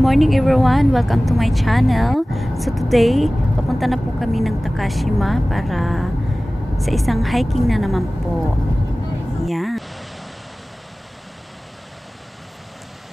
morning everyone! Welcome to my channel. So today, papunta na po kami ng Takashima para sa isang hiking na naman po. Ayan.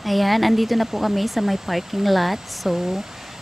Ayan, andito na po kami sa may parking lot. So,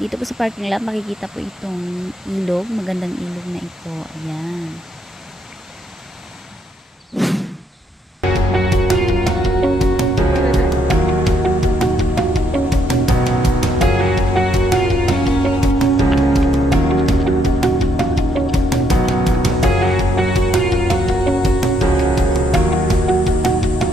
dito po sa parking lot, makikita po itong ilog. Magandang ilog na ito. Ayan.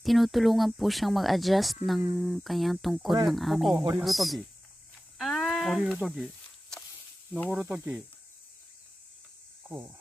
tinutulungan po siyang mag-adjust ng kanyang tungkod ng aming boss. 오리루토기. 아. 오리루토기. 너구루토기. 고.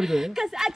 to gde? Kasi at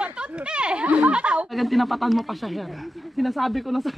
Batot eh! Agad tinapatan mo pa siya here. Sinasabi ko na sa...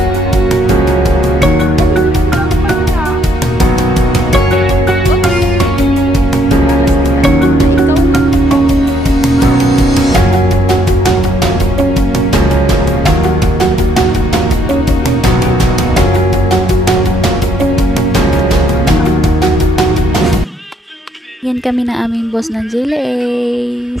Yan kami na aming boss ng Jilays.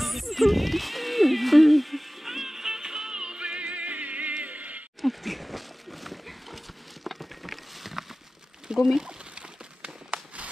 Gumi.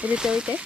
Ulit ulit eh.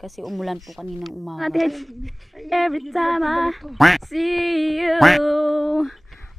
kasi umulan po kaninang umaga. Every time I see you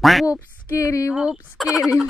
Whoops, kitty, whoops, kitty.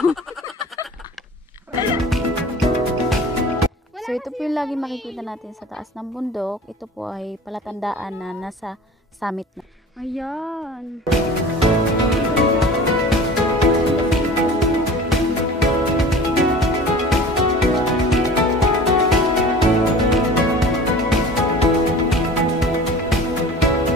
So ito po yung lagi makikita natin sa taas ng bundok. Ito po ay palatandaan na nasa summit na. Ayan.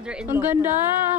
Mother-in-law. Ang ganda! Ganda!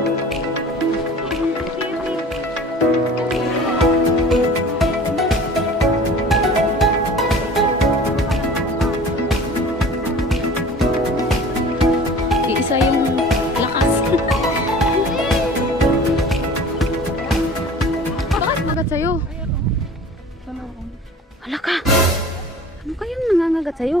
Nangangagat sa'yo?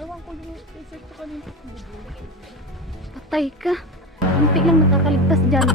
Ewan ko yung insect ko kanina. Patay ka. Munti lang nakakaligtas dyan.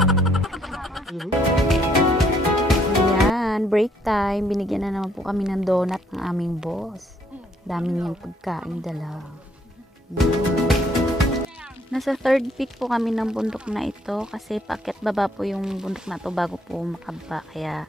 Ayan, break time. Binigyan na naman po kami ng donut ng aming boss. Dami niyang pagkain dala. Nasa third peak po kami ng bundok na ito kasi paakyat baba po yung bundok na to bago po makaba. Kaya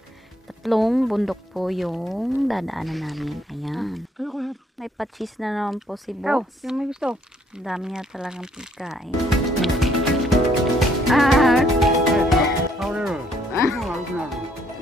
Tatlong bundok po yung dadaanan namin. Ayan. May patsis na naman po si boss. Yung may gusto. Ang dami niya talagang pagkain. Ah!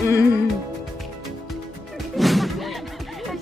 Mm.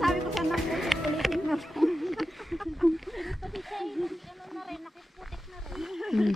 Sabi ko sana po, ulitin na po. Ano na rin, nakiputik na rin.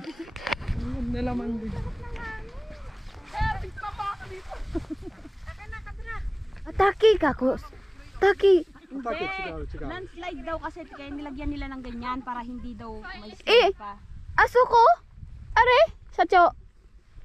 Nalaman din. Atake ka ko. Taki. タケ違う違う。 Landslide daw kasi kaya nilagyan nila ng ganyan para hindi daw may Eh! slide pa. Aso ko? Are? Sacho.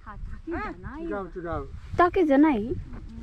Ha, ha. 違う違う Taki janai?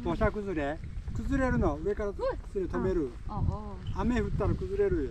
土砂崩れ崩れるの上からそれ止める Oo. 雨降ったら崩れるよ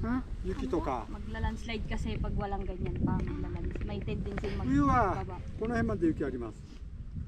Mm-mm. Ha? 雪とか Maglalandslide kasi pag walang ganyan pa. Maglalandslide. May tendency mag 冬は baba. この辺まで雪あります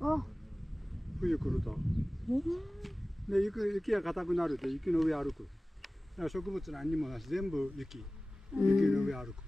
Oh. 冬来ると で雪雪が硬くなると雪の上歩くだから植物何にもなし全部雪雪の上歩く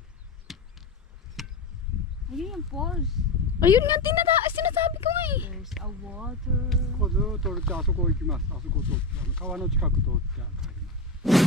Ayun yung falls. Ayun nga, tinata sinasabi ko nga eh. There's a water. ここずーっと降りてあそこ行きますあそこ通ってあの川の近く通って帰りま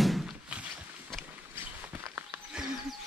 す。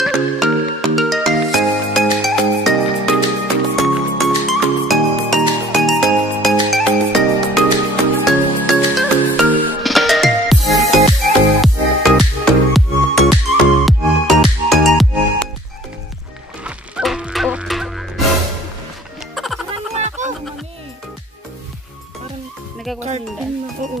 Nagagawa sa minda. Oo.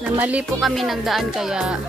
Namali po kami ng daan kaya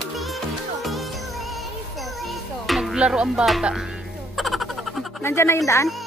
naglaro ang bata. Nandyan na yung daan?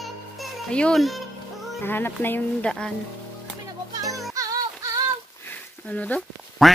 Ayun. Nahanap na yung daan. Ano daw?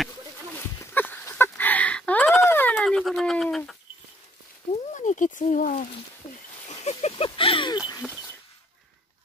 ah, nani ko rin. Oh, manikitsuwa.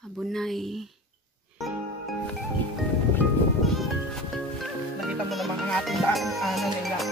Abunay. Nakita mo naman ang ating daan, ano nila.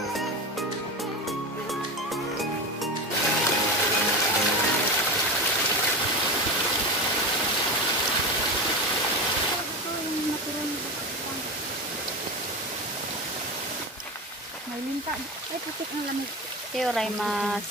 Minta. Ay, putik ang lamig. Teo Raimas.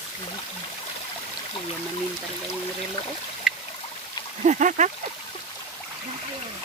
Yamanin talaga yung relo ko.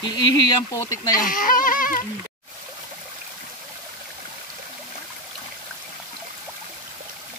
Iihi ang putik na yan.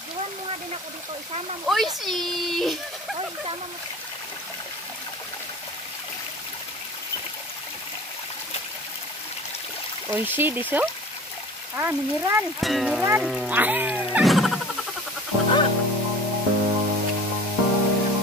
Duhan mo nga din ako dito. Isama mo. Oy, si! Oy, isama mo. Oy, si, di so? Ah, miniran. Miniran.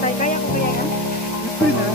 Kaya kaya ko kaya lang suga.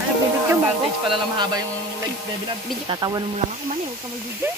Ano, bibigyan mo ko? Advantage pala na mahaba yung legs, baby love. Tatawan mo lang ako man eh, huwag ka magbibigay.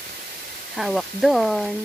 Hawak doon.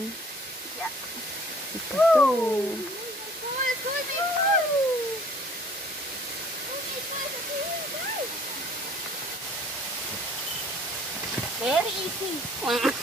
Ito to. Very easy. Very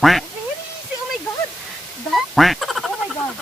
easy. Oh my God. That? Oh my God.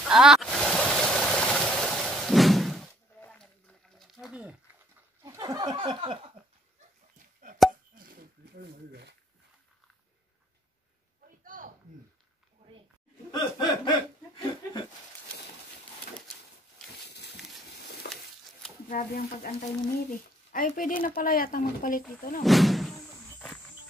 Grabe ang pag-antay ni Mary. Ay, pwede na pala yatang magpalit dito, no?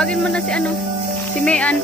Tawagin mo na si ano, si Mayan.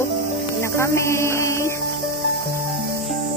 Oh, na kami.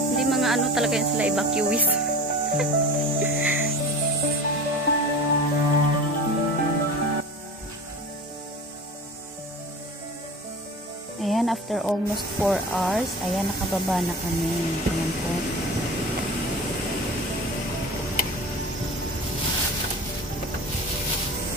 Hindi mga ano talaga yan sila evacuees. Ayan, after almost 4 hours, ayan, nakababa na kami. Ayan po.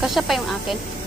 Kasya pa yung akin.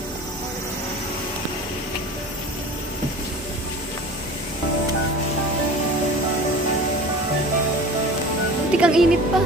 Tikang init pa.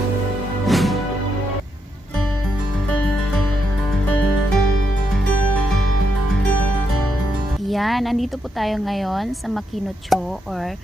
Yan, nandito po tayo ngayon sa Makinocho or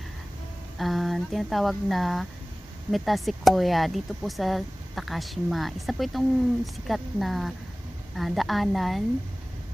ah, tinatawag na Metasequoia dito po sa Takashima. Isa po itong sikat na ah, daanan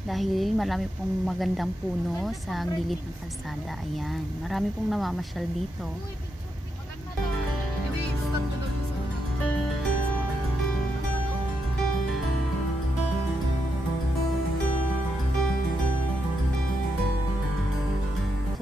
dahil marami pong magandang puno sa gilid ng kalsada. Ayan. Marami pong namamasyal dito.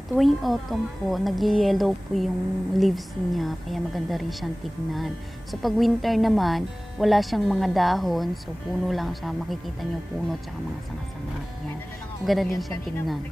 Tuwing autumn po, nag-yellow po yung leaves niya, kaya maganda rin siyang tignan. So pag winter naman, wala siyang mga dahon, so puno lang siya, makikita niyo puno tsaka mga sanga-sanga. Yan. Maganda din siyang tignan.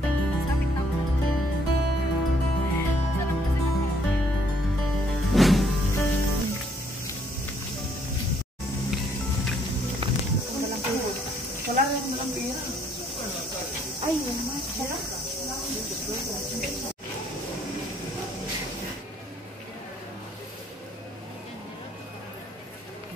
Wala rin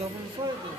double sided.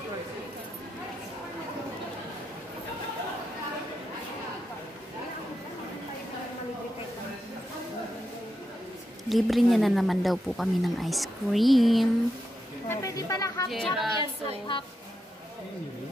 Libre niya na naman daw po kami ng ice cream. Eh, pwede pala half jump yan so half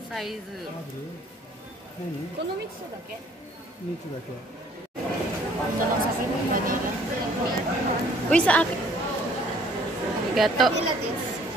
size. Kono mitsu dake? Mitsu dake. Uy, sa akin. Gato. Gato.